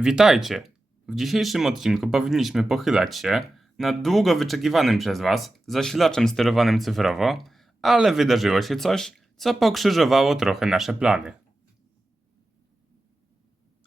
Witajcie! W dzisiejszym odcinku powinniśmy pochylać się nad długo wyczekiwanym przez Was zasilaczem sterowanym cyfrowo, ale wydarzyło się coś, co pokrzyżowało trochę nasze plany.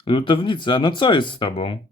Lutownica, no co jest z Tobą?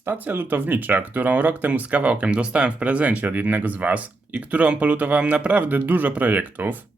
Stacja lutownicza, którą rok temu z kawałkiem dostałem w prezencie od jednego z Was i którą polutowałem naprawdę dużo projektów,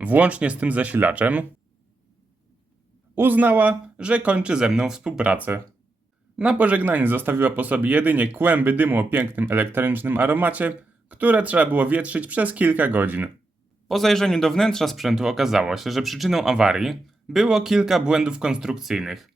włącznie z tym zasilaczem, uznała, że kończy ze mną współpracę. Na pożegnanie zostawiła po sobie jedynie kłęby dymu o pięknym elektronicznym aromacie, które trzeba było wietrzyć przez kilka godzin. Po zajrzeniu do wnętrza sprzętu okazało się, że przyczyną awarii było kilka błędów konstrukcyjnych,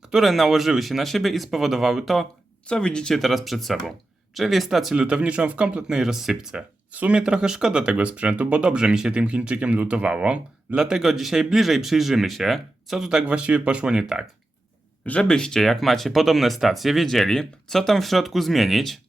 które nałożyły się na siebie i spowodowały to, co widzicie teraz przed sobą, czyli stację lutowniczą w kompletnej rozsypce. W sumie trochę szkoda tego sprzętu, bo dobrze mi się tym Chińczykiem lutowało, dlatego dzisiaj bliżej przyjrzymy się, co tu tak właściwie poszło nie tak. Żebyście, jak macie podobne stacje, wiedzieli, co tam w środku zmienić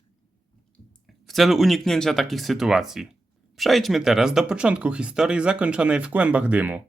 w celu uniknięcia takich sytuacji. Przejdźmy teraz do początku historii zakończonej w kłębach dymu.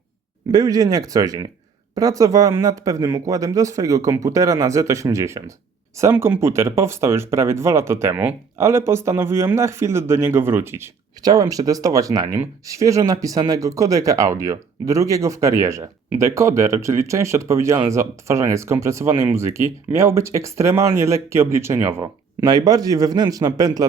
Był dzień jak co dzień. Pracowałem nad pewnym układem do swojego komputera na Z80. Sam komputer powstał już prawie dwa lata temu, ale postanowiłem na chwilę do niego wrócić. Chciałem przetestować na nim świeżo napisanego kodeka audio, drugiego w karierze. Dekoder, czyli część odpowiedzialna za odtwarzanie skompresowanej muzyki, miał być ekstremalnie lekki obliczeniowo. Najbardziej wewnętrzna pętla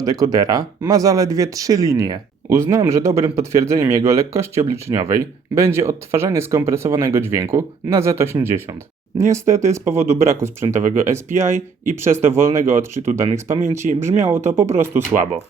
dekodera ma zaledwie trzy linie. Uznałem, że dobrym potwierdzeniem jego lekkości obliczeniowej będzie odtwarzanie skompresowanego dźwięku na Z80. Niestety z powodu braku sprzętowego SPI i przez to wolnego odczytu danych z pamięci brzmiało to po prostu słabo.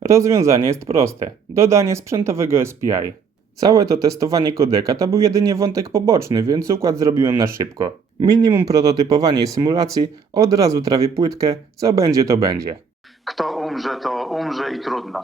Rozwiązanie jest proste. Dodanie sprzętowego SPI. Całe to testowanie kodeka to był jedynie wątek poboczny, więc układ zrobiłem na szybko. Minimum prototypowania i symulacji, od razu trawię płytkę, co będzie to będzie. Kto umrze, to umrze i trudno.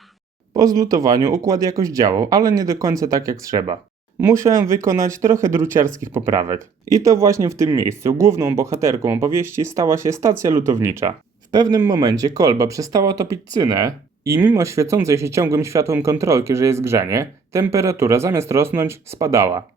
Po zlutowaniu układ jakoś działał, ale nie do końca tak jak trzeba. Musiałem wykonać trochę druciarskich poprawek. I to właśnie w tym miejscu główną bohaterką opowieści stała się stacja lutownicza. W pewnym momencie kolba przestała topić cynę i mimo świecącej się ciągłym światłem kontrolki, że jest grzanie, temperatura zamiast rosnąć spadała.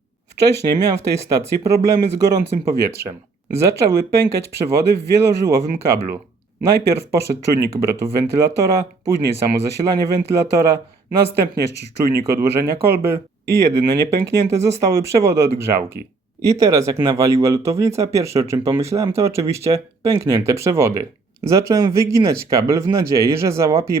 Wcześniej miałem w tej stacji problemy z gorącym powietrzem. Zaczęły pękać przewody w wielożyłowym kablu. Najpierw poszedł czujnik obrotów wentylatora, później samo zasilanie wentylatora, następnie jeszcze czujnik odłożenia kolby i jedyne niepęknięte zostały przewody od grzałki. I teraz jak nawaliła lutownica, pierwsze o czym pomyślałem to oczywiście pęknięte przewody. Zacząłem wyginać kabel w nadziei, że załapie i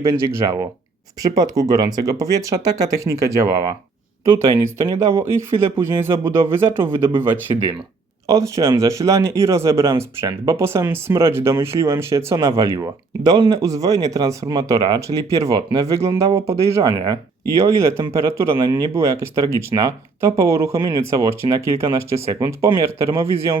będzie grzało. W przypadku gorącego powietrza taka technika działała. Tutaj nic to nie dało i chwilę później z obudowy zaczął wydobywać się dym. Odciąłem zasilanie i rozebrałem sprzęt, bo po samym smrodzie domyśliłem się, co nawaliło. Dolne uzwojenie transformatora, czyli pierwotne, wyglądało podejrzanie i o ile temperatura na nim nie była jakaś tragiczna, to po uruchomieniu całości na kilkanaście sekund pomiar termowizją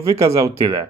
wykazał tyle.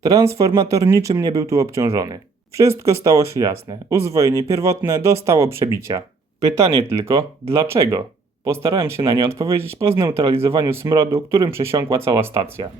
Transformator niczym nie był tu obciążony. Wszystko stało się jasne. Uzwojenie pierwotne dostało przebicia. Pytanie tylko, dlaczego? Postarałem się na nie odpowiedzieć po zneutralizowaniu smrodu, którym przesiąkła cała stacja.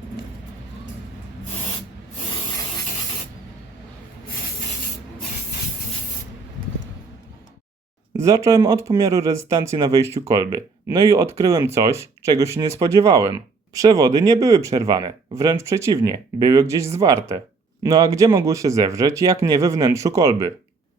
Zacząłem od pomiaru rezystancji na wejściu kolby. No i odkryłem coś, czego się nie spodziewałem. Przewody nie były przerwane, wręcz przeciwnie, były gdzieś zwarte. No a gdzie mogły się zewrzeć, jak nie we wnętrzu kolby?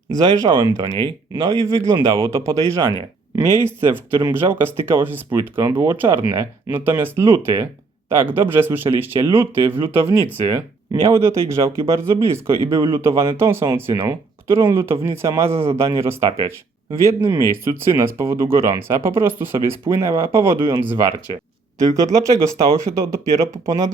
Zajrzałem do niej, no i wyglądało to podejrzanie. Miejsce, w którym grzałka stykała się z płytką, było czarne, natomiast luty, tak dobrze słyszeliście, luty w lutownicy, miały do tej grzałki bardzo blisko i były lutowane tą samą cyną, którą lutownica ma za zadanie roztapiać. W jednym miejscu cyna z powodu gorąca po prostu sobie spłynęła, powodując zwarcie. Tylko dlaczego stało się to dopiero po ponad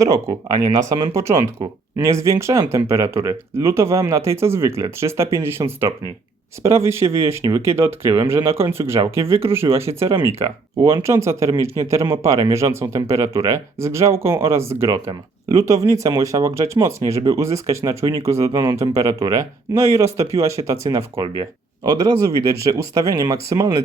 roku, a nie na samym początku? Nie zwiększałem temperatury, lutowałem na tej co zwykle 350 stopni. Sprawy się wyjaśniły, kiedy odkryłem, że na końcu grzałki wykruszyła się ceramika, łącząca termicznie termoparę mierzącą temperaturę z grzałką oraz z grotem. Lutownica musiała grzać mocniej, żeby uzyskać na czujniku zadaną temperaturę, no i roztopiła się ta cyna w kolbie. Od razu widać, że ustawianie maksymalnej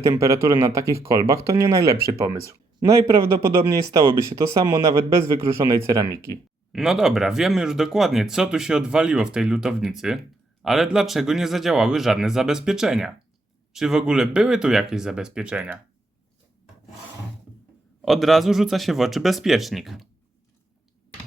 temperatury na takich kolbach to nie najlepszy pomysł. Najprawdopodobniej stałoby się to samo nawet bez wykruszonej ceramiki. No dobra, wiemy już dokładnie, co tu się odwaliło w tej lutownicy, ale dlaczego nie zadziałały żadne zabezpieczenia? Czy w ogóle były tu jakieś zabezpieczenia? Od razu rzuca się w oczy bezpiecznik.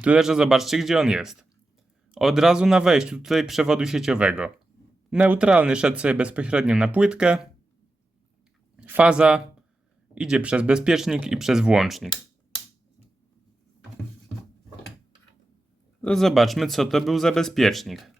Tyle, że zobaczcie, gdzie on jest. Od razu na wejściu tutaj przewodu sieciowego. Neutralny szedł sobie bezpośrednio na płytkę. Faza idzie przez bezpiecznik i przez włącznik. To zobaczmy, co to był za bezpiecznik.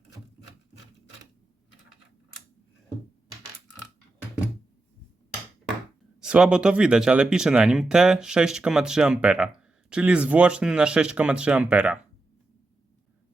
Słabo to widać, ale pisze na nim T6,3 A, czyli zwłoczny na 6,3 A.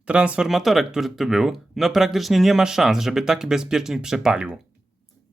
Transformatorek, który tu był, no praktycznie nie ma szans, żeby taki bezpiecznik przepalił.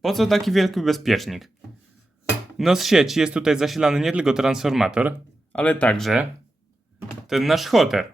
Po co taki wielki bezpiecznik? No z sieci jest tutaj zasilany nie tylko transformator, ale także ten nasz hoter,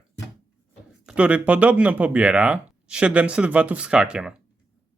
który podobno pobiera 700 W z hakiem.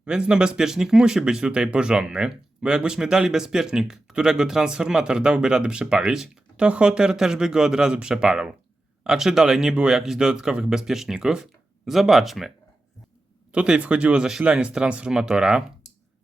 Więc no bezpiecznik musi być tutaj porządny, bo jakbyśmy dali bezpiecznik, którego transformator dałby radę przepalić, to hoter też by go od razu przepalał. A czy dalej nie było jakichś dodatkowych bezpieczników? Zobaczmy. Tutaj wchodziło zasilanie z transformatora,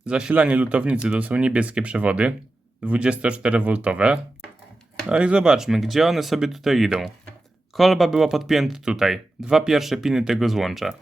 zasilanie lutownicy to są niebieskie przewody, 24V. No i zobaczmy, gdzie one sobie tutaj idą. Kolba była podpięta tutaj, dwa pierwsze piny tego złącza.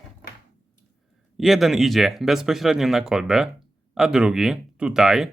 Jeden idzie bezpośrednio na kolbę, a drugi tutaj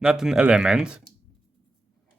na ten element.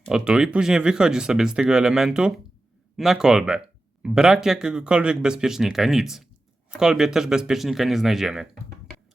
O tu i później wychodzi sobie z tego elementu na kolbę. Brak jakiegokolwiek bezpiecznika, nic. W kolbie też bezpiecznika nie znajdziemy.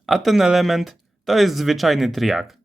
A ten element to jest zwyczajny triak.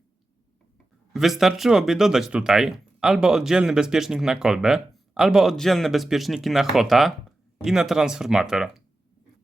Wystarczyłoby dodać tutaj albo oddzielny bezpiecznik na kolbę, albo oddzielne bezpieczniki na hota i na transformator.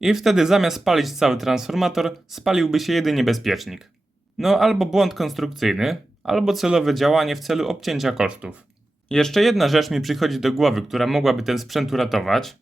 I wtedy zamiast spalić cały transformator, spaliłby się jedynie bezpiecznik. No albo błąd konstrukcyjny, albo celowe działanie w celu obcięcia kosztów. Jeszcze jedna rzecz mi przychodzi do głowy, która mogłaby ten sprzęt uratować.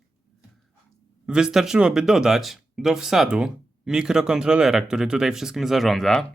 Wystarczyłoby dodać do wsadu mikrokontrolera, który tutaj wszystkim zarządza,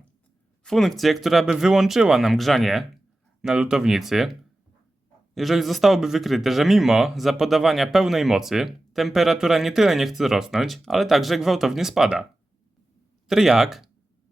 funkcję, która by wyłączyła nam grzanie na lutownicy, jeżeli zostałoby wykryte, że mimo zapodawania pełnej mocy, temperatura nie tyle nie chce rosnąć, ale także gwałtownie spada. Triak,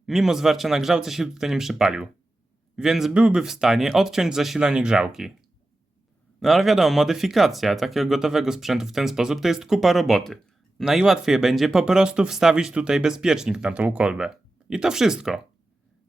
mimo zwarcia na grzałce się tutaj nie przypalił, więc byłby w stanie odciąć zasilanie grzałki. No ale wiadomo, modyfikacja takiego gotowego sprzętu w ten sposób to jest kupa roboty. Najłatwiej będzie po prostu wstawić tutaj bezpiecznik na tą kolbę. I to wszystko.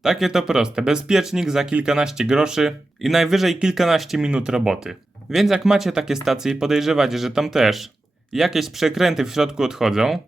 Takie to proste. Bezpiecznik za kilkanaście groszy i najwyżej kilkanaście minut roboty. Więc jak macie takie stacje i podejrzewacie, że tam też jakieś przekręty w środku odchodzą,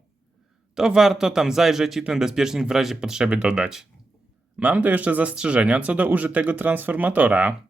to warto tam zajrzeć i ten bezpiecznik w razie potrzeby dodać. Mam tu jeszcze zastrzeżenia co do użytego transformatora.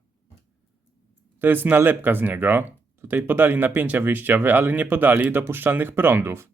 To jest nalepka z niego. Tutaj podali napięcia wyjściowe, ale nie podali dopuszczalnych prądów,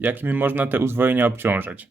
jakimi można te uzwojenia obciążać.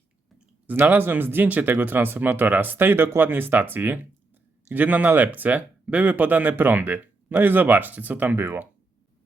Znalazłem zdjęcie tego transformatora z tej dokładnie stacji, gdzie na nalepce były podane prądy. No i zobaczcie, co tam było.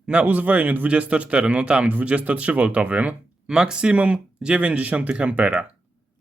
Na uzwojeniu 24, no tam 23V, maksimum 0,9 A.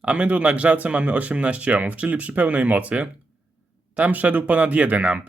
A my tu na grzałce mamy 18 ohmów, czyli przy pełnej mocy tam szedł ponad 1 A.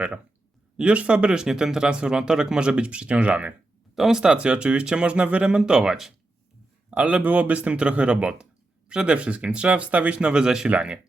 Już fabrycznie ten transformatorek może być przeciążany. Tą stację oczywiście można wyremontować, ale byłoby z tym trochę roboty. Przede wszystkim trzeba wstawić nowe zasilanie.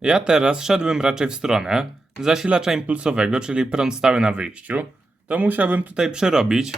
Ja teraz szedłbym raczej w stronę zasilacza impulsowego, czyli prąd stały na wyjściu. To musiałbym tutaj przerobić,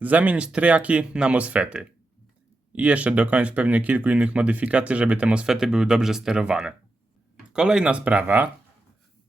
zamienić triaki na MOSFETy. I jeszcze dokonać pewnie kilku innych modyfikacji, żeby te MOSFETy były dobrze sterowane. Kolejna sprawa.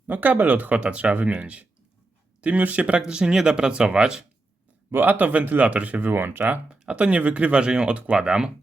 No kabel od hota trzeba wymienić. Tym już się praktycznie nie da pracować, bo a to wentylator się wyłącza, a to nie wykrywa, że ją odkładam.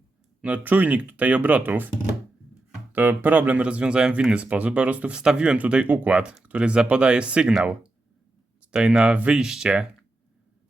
No czujnik tutaj obrotów, to problem rozwiązałem w inny sposób. Po prostu wstawiłem tutaj układ, który zapodaje sygnał tutaj na wyjście.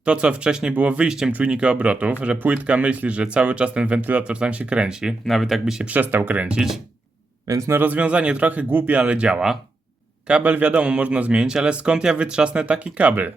To, co wcześniej było wyjściem czujnika obrotów, że płytka myśli, że cały czas ten wentylator tam się kręci, nawet jakby się przestał kręcić. Więc no rozwiązanie trochę głupie, ale działa. Kabel wiadomo można zmienić, ale skąd ja wytrzasnę taki kabel,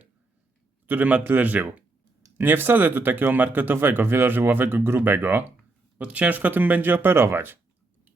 który ma tyle żył? Nie wsadzę tu takiego marketowego, wielożyłowego, grubego, bo ciężko tym będzie operować.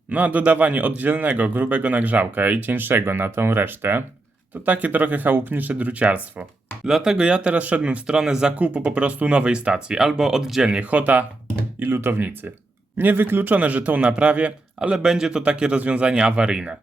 No a dodawanie oddzielnego, grubego nagrzałka i cieńszego na tą resztę, to takie trochę chałupnicze druciarstwo. Dlatego ja teraz szedłem w stronę zakupu po prostu nowej stacji, albo oddzielnie Hota i Lutownicy. Niewykluczone, że tą naprawię, ale będzie to takie rozwiązanie awaryjne.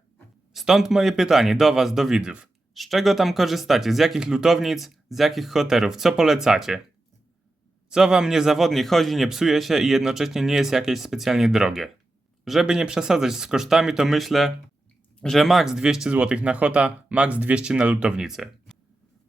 Stąd moje pytanie do Was, do widzów. Z czego tam korzystacie? Z jakich lutownic? Z jakich hoterów? Co polecacie? Co Wam niezawodnie chodzi, nie psuje się i jednocześnie nie jest jakieś specjalnie drogie? Żeby nie przesadzać z kosztami, to myślę, że maks 200 zł na hota, maks 200 na lutownicę.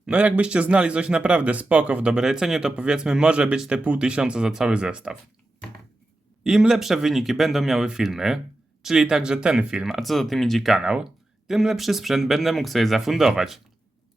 No jakbyście znali coś naprawdę spoko w dobrej cenie, to powiedzmy może być te pół tysiąca za cały zestaw. Im lepsze wyniki będą miały filmy, czyli także ten film, a co za tym idzie kanał, tym lepszy sprzęt będę mógł sobie zafundować.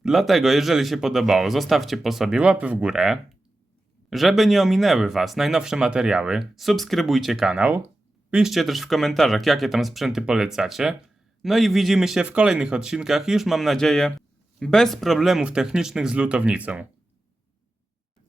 Dlatego jeżeli się podobało, zostawcie po sobie łapy w górę. Żeby nie ominęły Was najnowsze materiały, subskrybujcie kanał, piszcie też w komentarzach jakie tam sprzęty polecacie, no i widzimy się w kolejnych odcinkach już mam nadzieję bez problemów technicznych z lutownicą.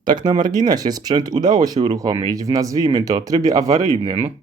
Tak na marginesie sprzęt udało się uruchomić w nazwijmy to trybie awaryjnym,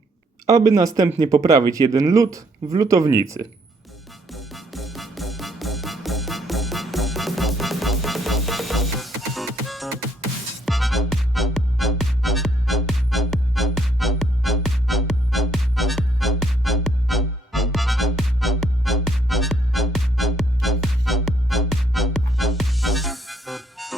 aby następnie poprawić jeden lut w lutownicy.